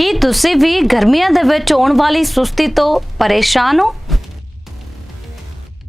ਕੀ ਤੁਸੀਂ ਵੀ ਗਰਮੀਆਂ ਦੇ ਵਿੱਚ ਆਉਣ ਵਾਲੀ ਸੁਸਤੀ ਤੋਂ ਪਰੇਸ਼ਾਨ ਹੋ?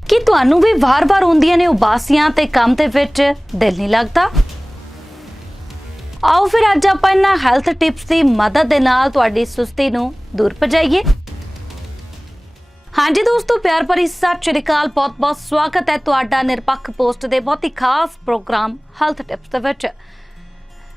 ਕੀ ਤੁਹਾਨੂੰ ਵੀ ਵਾਰ-ਵਾਰ ਹੁੰਦੀਆਂ ਨੇ ਉਬਾਸੀਆਂ ਤੇ ਕੰਮ ਦੇ ਵਿੱਚ ਦਿਲ ਨਹੀਂ ਲੱਗਦਾ? ਆਓ ਫਿਰ ਅੱਜ ਆਪਾਂ ਇਹਨਾਂ ਹੈਲਥ ਟਿਪਸ ਦੀ ਮਦਦ ਦੇ ਨਾਲ ਤੁਹਾਡੀ ਸੁਸਤੀ ਨੂੰ ਦੂਰ ਭਜਾਈਏ। ਹਾਂਜੀ ਦੋਸਤੋ, ਪਿਆਰ ਭਰੀ ਸਤਿ ਸ਼੍ਰੀ ਅਕਾਲ। ਬਹੁਤ-ਬਹੁਤ ਸਵਾਗਤ ਹੈ ਤੁਹਾਡਾ ਨਿਰਪੱਖ ਪੋਸਟ ਦੇ ਬਹੁਤ ਹੀ ਖਾਸ ਪ੍ਰੋਗਰਾਮ ਹੈਲਥ ਟਿਪਸ ਦੇ ਵਿੱਚ।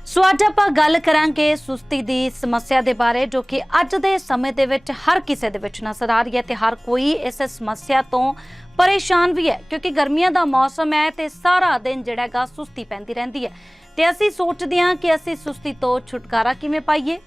ਸੋ ਅੱਜ ਆਪਾਂ ਗੱਲ ਕਰਾਂਗੇ ਸੁਸਤੀ ਦੀ ਸਮੱਸਿਆ ਦੇ ਬਾਰੇ, ਜੋ ਕਿ ਅੱਜ ਦੇ ਸਮੇਂ ਦੇ ਵਿੱਚ ਹਰ ਕਿਸੇ ਦੇ ਵਿੱਚ ਨਜ਼ਰ ਆ ਰਹੀ ਹੈ ਤੇ ਹਰ ਕੋਈ ਇਸ ਸਮੱਸਿਆ ਤੋਂ ਪਰੇਸ਼ਾਨ ਵੀ ਹੈ, ਕਿਉਂਕਿ ਗਰਮੀਆਂ ਦਾ ਮੌਸਮ ਹੈ ਤੇ ਸਾਰਾ ਦਿਨ ਜਿਹੜਾ ਹੈਗਾ ਸੁਸਤੀ ਪੈਂਦੀ ਰਹਿੰਦੀ ਹੈ। ਤੇ ਅਸੀਂ ਸੋਚਦੇ ਹਾਂ ਕਿ ਅਸੀਂ ਸੁਸਤੀ ਤੋਂ ਛੁਟਕਾਰਾ ਕਿਵੇਂ ਪਾਈਏ?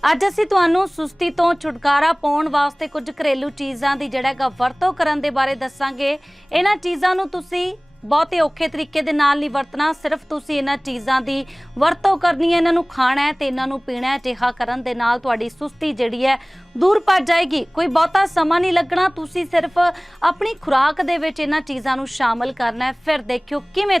ਅੱਜ ਅਸੀਂ ਤੁਹਾਨੂੰ ਸੁਸਤੀ ਤੋਂ ਛੁਟਕਾਰਾ ਪਾਉਣ ਵਾਸਤੇ ਕੁਝ ਘਰੇਲੂ ਚੀਜ਼ਾਂ ਦੀ ਜਿਹੜਾ ਹੈਗਾ ਵਰਤੋਂ ਕਰਨ ਦੇ ਬਾਰੇ ਦੱਸਾਂਗੇ। ਇਹਨਾਂ ਚੀਜ਼ਾਂ ਨੂੰ ਤੁਸੀਂ ਬਹੁਤੇ ਔਖੇ ਤਰੀਕੇ ਦੇ ਨਾਲ ਨਹੀਂ ਵਰਤਣਾ, ਸਿਰਫ ਤੁਸੀਂ ਇਹਨਾਂ ਚੀਜ਼ਾਂ ਦੀ ਵਰਤੋਂ ਕਰਨੀ ਹੈ, ਇਹਨਾਂ ਨੂੰ ਖਾਣਾ ਹੈ ਤੇ ਇਹਨਾਂ ਨੂੰ ਪੀਣਾ ਹੈ ਜਿਹਾ ਕਰਨ ਦੇ ਨਾਲ ਤੁਹਾਡੀ ਸੁਸਤੀ ਜਿਹੜੀ ਹੈ ਦੂਰ ਭੱਜ ਜਾਏਗੀ। ਕੋਈ ਬਹੁਤਾ ਸਮਾਂ ਨਹੀਂ ਲੱਗਣਾ, ਤੁਸੀਂ ਸਿਰਫ ਆਪਣੀ ਖੁਰਾਕ ਦੇ ਵਿੱਚ ਇਹਨਾਂ ਚੀਜ਼ਾਂ ਨੂੰ ਸ਼ਾਮਲ ਕਰਨਾ ਹੈ। ਫਿਰ ਦੇਖਿਓ ਕਿਵੇਂ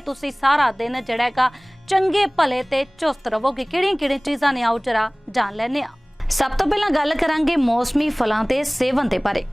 ਤੁਸੀਂ ਸਾਰਾ ਦਿਨ ਜਿਹੜਾ ਹੈਗਾ ਚੰਗੇ ਭਲੇ ਤੇ ਚੁਸਤ ਰਹੋਗੇ। ਕਿਹੜੀਆਂ ਕਿਹੜੀਆਂ ਚੀਜ਼ਾਂ ਨੇ? ਆਓ ਜਰਾ ਜਾਣ ਲੈਂਦੇ ਆ ਸਭ ਤੋਂ ਪਹਿਲਾਂ ਗੱਲ ਕਰਾਂਗੇ ਮੌਸਮੀ ਫਲਾਂ ਦੇ ਸੇਵਨ ਦੇ ਬਾਰੇ।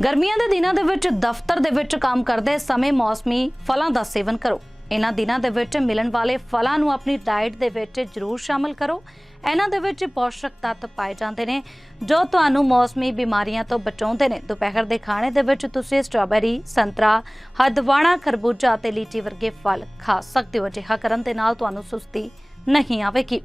ਗਰਮੀਆਂ ਦੇ ਦਿਨਾਂ ਦੇ ਵਿੱਚ ਦਫ਼ਤਰ ਦੇ ਵਿੱਚ ਕੰਮ ਕਰਦੇ ਸਮੇਂ ਮੌਸਮੀ ਫਲਾਂ ਦਾ ਸੇਵਨ ਕਰੋ। ਇਹਨਾਂ ਦਿਨਾਂ ਦੇ ਵਿੱਚ ਮਿਲਣ ਵਾਲੇ ਫਲਾਂ ਨੂੰ ਆਪਣੀ ਡਾਈਟ ਦੇ ਵਿੱਚ ਜ਼ਰੂਰ ਸ਼ਾਮਲ ਕਰੋ। ਇਹਨਾਂ ਦੇ ਵਿੱਚ ਪੋਸ਼ਕ ਤੱਤ ਪਾਏ ਜਾਂਦੇ ਨੇ, ਜੋ ਤੁਹਾਨੂੰ ਮੌਸਮੀ ਬਿਮਾਰੀਆਂ ਤੋਂ ਬਚਾਉਂਦੇ ਨੇ। ਦੁਪਹਿਰ ਦੇ ਖਾਣੇ ਦੇ ਵਿੱਚ ਤੁਸੀਂ ਸਟ੍ਰਾਬੇਰੀ, ਸੰਤਰਾ ਹਦਵਾਣਾ ਖਰਬੂਜਾ ਅਤੇ ਲੀਚੀ ਵਰਗੇ ਫਲ ਖਾ ਸਕਦੇ ਹੋ। ਅਜਿਹਾ ਕਰਨ ਦੇ ਨਾਲ ਤੁਹਾਨੂੰ ਸੁਸਤੀ ਨਹੀਂ ਆਵੇਗੀ।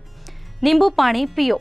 ਨਿੰਬੂ ਪਾਣੀ ਪੀਓ।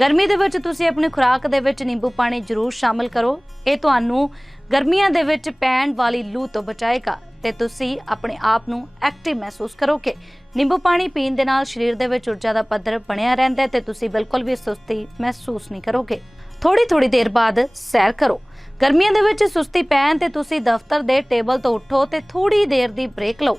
ਗਰਮੀ ਦੇ ਵਿੱਚ ਤੁਸੀਂ ਆਪਣੀ ਖੁਰਾਕ ਦੇ ਵਿੱਚ ਨਿੰਬੂ ਪਾਣੀ ਜ਼ਰੂਰ ਸ਼ਾਮਲ ਕਰੋ। ਇਹ ਤੁਹਾਨੂੰ ਗਰਮੀਆਂ ਦੇ ਵਿੱਚ ਪੈਣ ਵਾਲੀ ਲੂ ਤੋਂ ਬਚਾਏਗਾ ਤੇ ਤੁਸੀਂ ਆਪਣੇ ਆਪ ਨੂੰ ਐਕਟਿਵ ਮਹਿਸੂਸ ਕਰੋਗੇ। ਨਿੰਬੂ ਪਾਣੀ ਪੀਣ ਦੇ ਨਾਲ ਸਰੀਰ ਦੇ ਵਿੱਚ ਊਰਜਾ ਦਾ ਪੱਧਰ ਬਣਿਆ ਰਹਿੰਦਾ ਹੈ ਤੇ ਤੁਸੀਂ ਬਿਲਕੁਲ ਵੀ ਸੁਸਤੀ ਮਹਿਸੂਸ ਨਹੀਂ ਕਰੋਗੇ। ਥੋੜੀ ਥੋੜੀ ਦੇਰ ਬਾਅਦ ਸੈਰ ਕਰੋ। ਗਰਮੀਆਂ ਦੇ ਵਿੱਚ ਸੁਸਤੀ ਪੈਣ ਤੇ ਤੁਸੀਂ ਦਫ਼ਤਰ ਦੇ ਟੇਬਲ ਤੋਂ ਉੱਠੋ ਤੇ ਥੋੜੀ ਦੇਰ ਦੀ ਬ੍ਰੇਕ ਲਓ।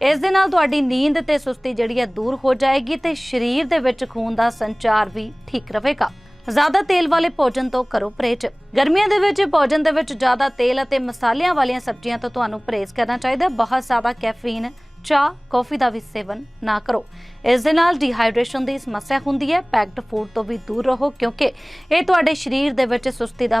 ਇਸ ਦੇ ਨਾਲ ਤੁਹਾਡੀ ਨੀਂਦ ਤੇ ਸੁਸਤੀ ਜਿਹੜੀ ਹੈ ਦੂਰ ਹੋ ਜਾਏਗੀ ਤੇ ਸਰੀਰ ਦੇ ਵਿੱਚ ਖੂਨ ਦਾ ਸੰਚਾਰ ਵੀ ਠੀਕ ਰਹੇਗਾ। ਜ਼ਿਆਦਾ ਤੇਲ ਵਾਲੇ ਭੋਜਨ ਤੋਂ ਕਰੋ ਪਰਹੇਜ਼। ਗਰਮੀਆਂ ਦੇ ਵਿੱਚ ਭੋਜਨ ਦੇ ਵਿੱਚ ਜ਼ਿਆਦਾ ਤੇਲ ਅਤੇ ਮਸਾਲਿਆਂ ਵਾਲੀਆਂ ਸਬਜ਼ੀਆਂ ਤੋਂ ਤੁਹਾਨੂੰ ਪਰਹੇਜ਼ ਕਰਨਾ ਚਾਹੀਦਾ ਬਹੁਤ ਜ਼ਿਆਦਾ ਕੈਫੀਨ ਚਾਹ, ਕੌਫੀ ਦਾ ਵੀ ਸੇਵਨ ਨਾ ਕਰੋ। ਇਸ ਦੇ ਨਾਲ ਡੀਹਾਈਡਰੇਸ਼ਨ ਦੀ ਸਮੱਸਿਆ ਹੁੰਦੀ ਹੈ ਪੈਕਡ ਫੂਡ ਤੋਂ ਵੀ ਦੂਰ ਰਹੋ, ਕਿਉਂਕਿ ਇਹ ਤੁਹਾਡੇ ਸਰੀਰ ਦੇ ਵਿੱਚ ਸੁਸਤੀ ਦਾ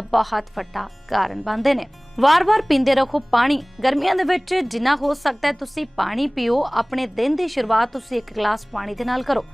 ਬਹੁਤ ਵੱਡਾ ਕਾਰਨ ਬਣਦੇ ਨੇ। ਵਾਰ-ਵਾਰ ਪੀਂਦੇ ਰਹੋ ਪਾਣੀ। ਗਰਮੀਆਂ ਦੇ ਵਿੱਚ ਜਿੰਨਾ ਹੋ ਸਕਦਾ ਹੈ ਤੁਸੀਂ ਪਾਣੀ ਪੀਓ। ਆਪਣੇ ਦਿਨ ਦੀ ਸ਼ੁਰੂਆਤ ਤੁਸੀਂ ਇੱਕ ਗਲਾਸ ਪਾਣੀ ਦੇ ਨਾਲ ਕਰੋ।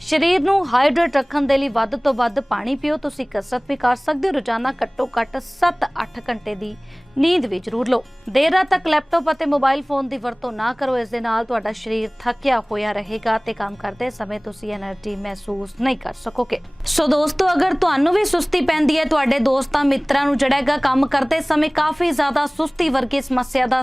ਸਰੀਰ ਨੂੰ ਹਾਈਡਰੇਟ ਰੱਖਣ ਦੇ ਲਈ ਵੱਧ ਤੋਂ ਵੱਧ ਪਾਣੀ ਪੀਓ। ਤੁਸੀਂ ਕਸਰਤ ਵੀ ਕਰ ਸਕਦੇ ਹੋ। ਰੋਜ਼ਾਨਾ ਘੱਟੋ ਘੱਟ 7-8 ਘੰਟੇ ਦੀ ਨੀਂਦ ਵੀ ਜ਼ਰੂਰ ਲਓ। ਦੇਰ ਰਾਤ ਤੱਕ ਲੈਪਟਾਪ ਅਤੇ ਮੋਬਾਈਲ ਫੋਨ ਦੀ ਵਰਤੋਂ ਨਾ ਕਰੋ। ਇਸ ਦੇ ਨਾਲ ਤੁਹਾਡਾ ਸਰੀਰ ਥੱਕਿਆ ਹੋਇਆ ਰਹੇਗਾ ਤੇ ਕੰਮ ਕਰਦੇ ਸਮੇਂ ਤੁਸੀਂ એનર્ਜੀ ਮਹਿਸੂਸ ਨਹੀਂ ਕਰ ਸਕੋਗੇ। ਸੋ ਦੋਸਤੋ, ਅਗਰ ਤੁਹਾਨੂੰ ਵੀ ਸੁਸਤੀ ਪੈਂਦੀ ਹੈ, ਤੁਹਾਡੇ ਦੋਸਤਾਂ ਮਿੱਤਰਾਂ ਨੂੰ ਜਿਹੜਾ ਹੈਗਾ ਕੰਮ ਕਰਦੇ ਸਮੇਂ ਕਾਫੀ ਜ਼ਿਆਦਾ ਸੁਸਤੀ ਵਰਗੀ ਸਮੱਸਿਆ ਦਾ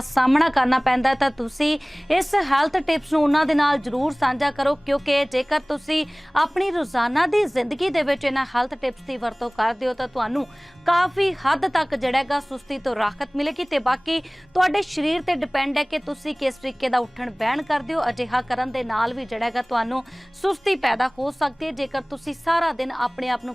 ਸਾਹਮਣਾ ਕਰਨਾ ਪੈਂਦਾ ਤਾਂ ਤੁਸੀਂ ਇਸ ਹੈਲਥ ਟਿਪਸ ਨੂੰ ਉਹਨਾਂ ਦੇ ਨਾਲ ਜ਼ਰੂਰ ਸਾਂਝਾ ਕਰੋ, ਕਿਉਂਕਿ ਜੇਕਰ ਤੁਸੀਂ ਆਪਣੀ ਰੋਜ਼ਾਨਾ ਦੀ ਜ਼ਿੰਦਗੀ ਦੇ ਵਿੱਚ ਇਹਨਾਂ ਹੈਲਥ ਟਿਪਸ ਦੀ ਵਰਤੋਂ ਕਰਦੇ ਹੋ ਤਾਂ ਤੁਹਾਨੂੰ ਕਾਫੀ ਹੱਦ ਤੱਕ ਜਿਹੜਾ ਸੁਸਤੀ ਤੋਂ ਰਾਹਤ ਮਿਲੇਗੀ ਤੇ ਬਾਕੀ ਤੁਹਾਡੇ ਸਰੀਰ ਤੇ ਡਿਪੈਂਡ ਹੈ ਕਿ ਤੁਸੀਂ ਕਿਸ ਤਰੀਕੇ ਦਾ ਉੱਠਣ ਬਹਿਣ ਕਰਦੇ ਹੋ ਅਜਿਹਾ ਕਰਨ ਦੇ ਨਾਲ ਵੀ ਜਿਹੜਾ ਤੁਹਾਨੂੰ ਸੁਸਤੀ ਪੈਦਾ ਹੋ ਸਕਦੀ ਹੈ। ਜੇਕਰ ਤੁਸੀਂ ਸਾਰਾ ਦਿਨ ਆਪਣੇ ਆਪ ਨੂੰ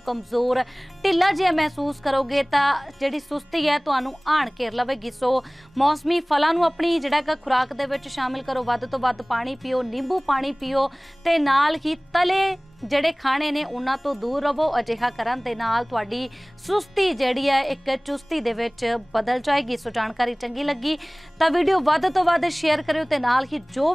ਕਮਜ਼ੋਰ ਢਿੱਲਾ ਜਿਹਾ ਮਹਿਸੂਸ ਕਰੋਗੇ ਤਾਂ ਜਿਹੜੀ ਸੁਸਤੀ ਹੈ ਤੁਹਾਨੂੰ ਆਣ ਘੇਰ ਲਵੇਗੀ। ਸੋ ਮੌਸਮੀ ਫਲਾਂ ਨੂੰ ਆਪਣੀ ਜਿਹੜਾ ਖੁਰਾਕ ਦੇ ਵਿੱਚ ਸ਼ਾਮਿਲ ਕਰੋ। ਵੱਧ ਤੋਂ ਵੱਧ ਪਾਣੀ ਪੀਓ, ਨਿੰਬੂ ਪਾਣੀ ਪੀਓ ਤੇ ਨਾਲ ਹੀ ਤਲੇ ਜਿਹੜੇ ਖਾਣੇ ਨੇ ਉਹਨਾਂ ਤੋਂ ਦੂਰ ਰਹੋ, ਅਜਿਹਾ ਕਰਨ ਦੇ ਨਾਲ ਤੁਹਾਡੀ ਸੁਸਤੀ ਜਿਹੜੀ ਹੈ ਇੱਕ ਚੁਸਤੀ ਦੇ ਵਿੱਚ ਬਦਲ ਜਾਏਗੀ। ਸੋ ਜਾਣਕਾਰੀ ਚੰਗੀ ਲੱਗੀ ਤਾਂ ਵੀਡੀਓ ਵੱਧ ਤੋਂ ਵੱਧ ਸ਼ੇਅਰ ਕਰਿਓ ਤੇ ਨਾਲ ਹੀ ਜੋ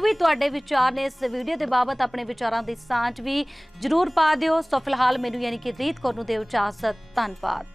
ਵੀ ਤੁਹਾਡੇ ਵਿਚਾਰ ਨੇ ਇਸ ਵੀਡੀਓ ਦੇ ਬਾਬਤ ਆਪਣੇ ਵਿਚਾਰਾਂ ਦੀ ਸਾਂਝ ਵੀ ਜਰੂਰ ਪਾ ਦਿਓ। ਸੋ ਫਿਲਹਾਲ ਮੈਨੂੰ ਯਾਨੀ ਕਿ ਰੀਤ ਕੌਰ ਨੂੰ ਦਿਓ ਇਜਾਜ਼ਤ। ਧੰਨਵਾਦ।